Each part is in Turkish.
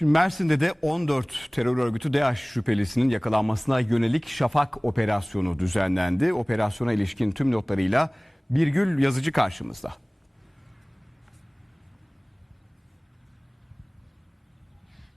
Şimdi Mersin'de de 14 terör örgütü DAEŞ şüphelisinin yakalanmasına yönelik Şafak operasyonu düzenlendi. Operasyona ilişkin tüm notlarıyla Birgül Yazıcı karşımızda.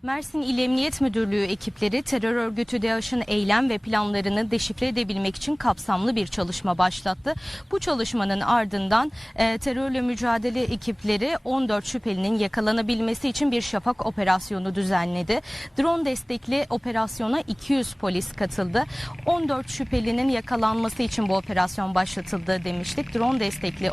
Mersin İl Emniyet Müdürlüğü ekipleri terör örgütü DAEŞ'in eylem ve planlarını deşifre edebilmek için kapsamlı bir çalışma başlattı. Bu çalışmanın ardından e, terörle mücadele ekipleri 14 şüphelinin yakalanabilmesi için bir şafak operasyonu düzenledi. Drone destekli operasyona 200 polis katıldı. 14 şüphelinin yakalanması için bu operasyon başlatıldı demiştik. Drone destekli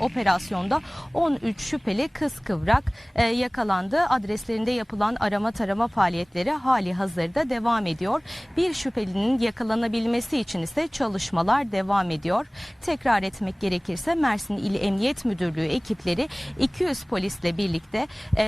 operasyonda 13 şüpheli kıskıvrak e, yakalandı. Adreslerinde yapılan arama tarama faaliyetleri hali hazırda devam ediyor. Bir şüphelinin yakalanabilmesi için ise çalışmalar devam ediyor. Tekrar etmek gerekirse Mersin İl Emniyet Müdürlüğü ekipleri 200 polisle birlikte e,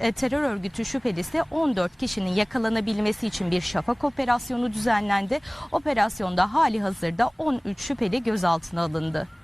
e, terör örgütü şüphelisi 14 kişinin yakalanabilmesi için bir şafak operasyonu düzenlendi. Operasyonda hali hazırda 13 şüpheli gözaltına alındı.